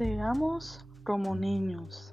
Vamos como niños.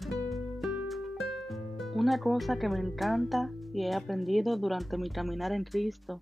Una cosa que me encanta y he aprendido durante mi caminar en Cristo,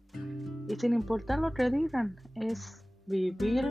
y sin importar lo que digan, es vivir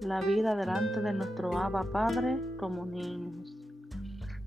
la vida delante de nuestro Abba Padre como niños.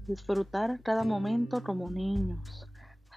Disfrutar cada momento como niños,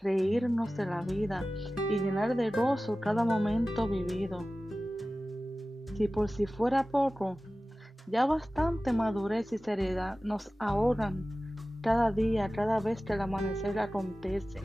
reírnos de la vida y llenar de gozo cada momento vivido. Si por si fuera poco, ya bastante madurez y seriedad nos ahogan. Cada día, cada vez que el amanecer acontece,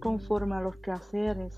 conforme a los quehaceres,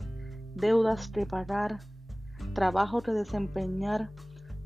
deudas que pagar, trabajo que desempeñar,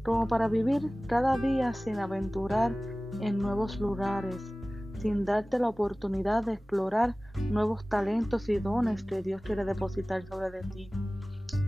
como para vivir cada día sin aventurar en nuevos lugares, sin darte la oportunidad de explorar nuevos talentos y dones que Dios quiere depositar sobre de ti,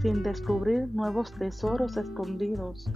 sin descubrir nuevos tesoros escondidos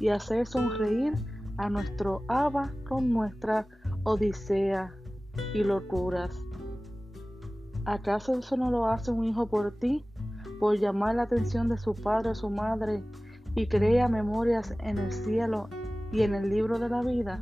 y hacer sonreír a nuestro Abba con nuestra odisea y locuras. ¿Acaso eso no lo hace un hijo por ti, por llamar la atención de su padre o su madre y crea memorias en el cielo y en el libro de la vida?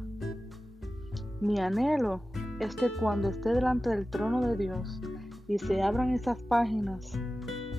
Mi anhelo es que cuando esté delante del trono de Dios y se abran esas páginas,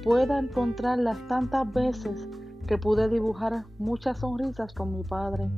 pueda encontrarlas tantas veces que pude dibujar muchas sonrisas con mi Padre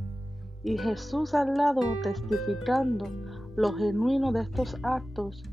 y Jesús al lado testificando lo genuino de estos actos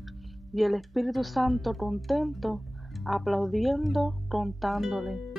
y el Espíritu Santo contento, aplaudiendo, contándole.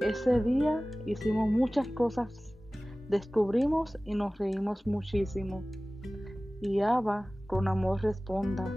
Ese día hicimos muchas cosas, descubrimos y nos reímos muchísimo. Y Abba con amor responda,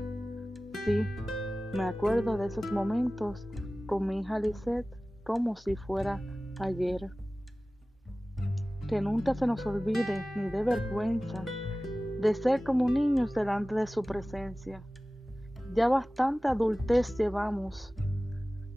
sí, me acuerdo de esos momentos con mi hija Lisette como si fuera ayer. Que nunca se nos olvide ni de vergüenza de ser como niños delante de su presencia. Ya bastante adultez llevamos.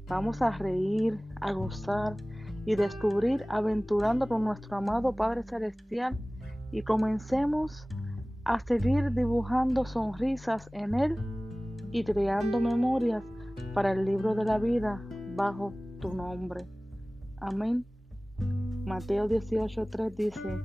Vamos a reír, a gozar y descubrir aventurando con nuestro amado Padre Celestial y comencemos a seguir dibujando sonrisas en Él y creando memorias para el libro de la vida bajo tu nombre. Amén. Mateo 18:3 dice,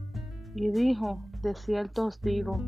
y dijo, de cierto os digo,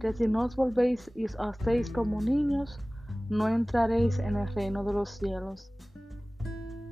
que si no os volvéis y os hacéis como niños, no entraréis en el reino de los cielos.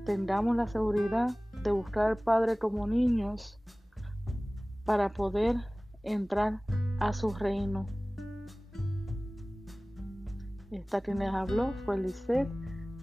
Tengamos la seguridad de buscar al Padre como niños para poder entrar a su reino. Esta quien les habló fue Lisette,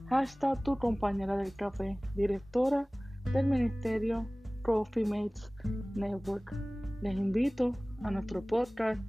hashtag tu compañera del café, directora del Ministerio Mates Network. Les invito a nuestro podcast,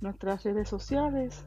nuestras redes sociales,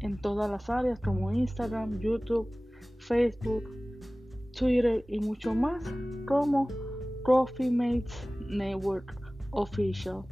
en todas las áreas como Instagram, YouTube, Facebook, Twitter y mucho más, como Coffee Mates Network Official,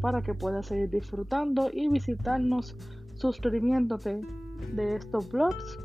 para que puedas seguir disfrutando y visitarnos suscribiéndote de estos blogs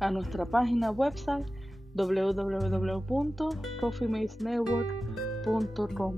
a nuestra página website www.coffeemacenetwork.com.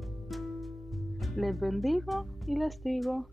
Les bendigo y les digo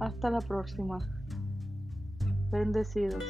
hasta la próxima. Bendecidos.